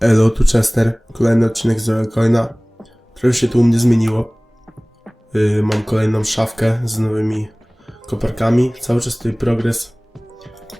Elo, tu Chester. Kolejny odcinek z Royalcoina. Trochę się tu u mnie zmieniło. Yy, mam kolejną szafkę z nowymi koparkami. Cały czas tutaj progres.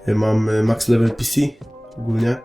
Yy, mam y, max level PC ogólnie.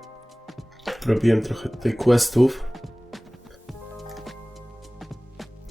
Robiłem trochę tutaj questów.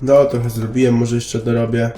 No, trochę zrobiłem, może jeszcze dorobię.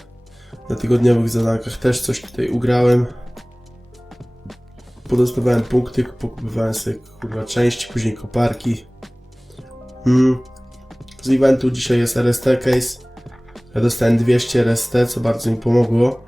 Na tygodniowych zadankach też coś tutaj ugrałem. Podostawałem punkty, pokupywałem sobie kurwa części, później koparki. Mm. Z eventu dzisiaj jest RST case. Ja dostałem 200 RST, co bardzo mi pomogło.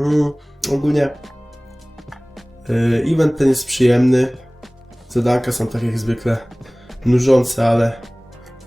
Mm. Ogólnie yy, event ten jest przyjemny. Zadanka są tak jak zwykle nużące, ale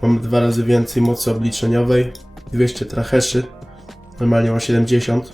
mamy dwa razy więcej mocy obliczeniowej. 200 tracheszy. Normalnie mam 70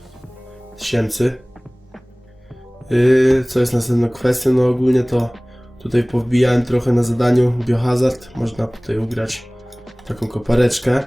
tysięcy. Yy, co jest następną kwestią? No ogólnie to tutaj powbijałem trochę na zadaniu Biohazard. Można tutaj ugrać taką kopareczkę.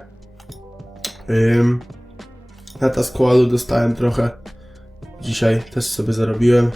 Yy, na Tasqualu dostałem trochę. Dzisiaj też sobie zarobiłem.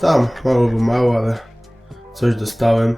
Tam, mało bo mało, ale coś dostałem.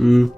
Mm.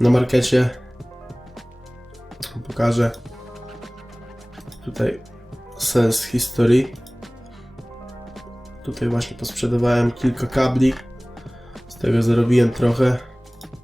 Na markecie pokażę tutaj sales history. Tutaj właśnie posprzedawałem kilka kabli. Z tego zarobiłem trochę.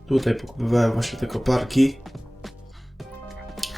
Tutaj pokupowałem właśnie te koparki.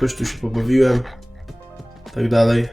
Coś tu się pobawiłem. Tak dalej.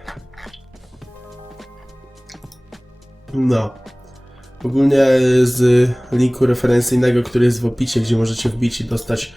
No. Ogólnie z linku referencyjnego, który jest w opisie, gdzie możecie wbić i dostać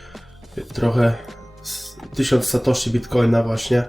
trochę z 1000 satoshi bitcoina właśnie.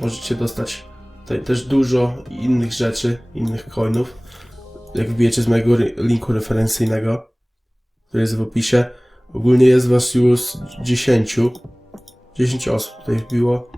Możecie dostać tutaj też dużo innych rzeczy, innych coinów. Jak wbijecie z mojego linku referencyjnego, który jest w opisie. Ogólnie jest was już 10. 10 osób tutaj wbiło.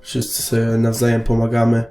Wszyscy sobie nawzajem pomagamy.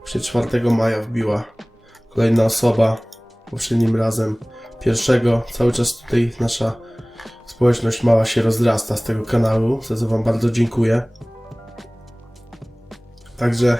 Jeszcze 4 maja wbiła kolejna osoba. Poprzednim razem pierwszego. Cały czas tutaj nasza społeczność mała się rozrasta z tego kanału, za co wam bardzo dziękuję. Także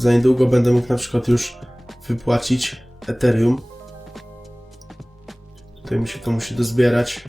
za niedługo będę mógł na przykład już wypłacić Ethereum. Tutaj mi się to musi dozbierać.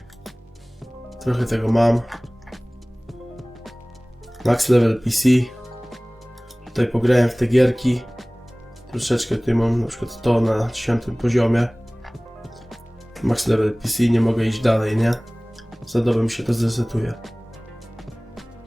Trochę tego mam. Max level PC. Tutaj pograłem w te gierki. Troszeczkę tutaj mam na przykład to na 10 poziomie. Max level PC, nie mogę iść dalej, nie? Za dobę mi się to zresetuje.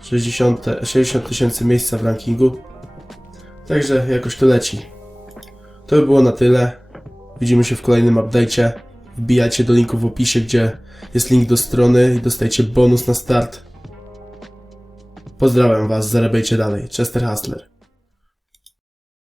60 60 tysięcy miejsca w rankingu. Także jakoś to leci. To by było na tyle. Widzimy się w kolejnym update'cie. Wbijajcie do linku w opisie, gdzie jest link do strony i dostajecie bonus na start. Pozdrawiam Was, zarabiajcie dalej. Chester Hustler.